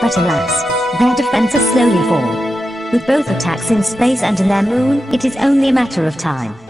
But alas, their defenses slowly fall. With both attacks in space and in their moon, it is only a matter of time.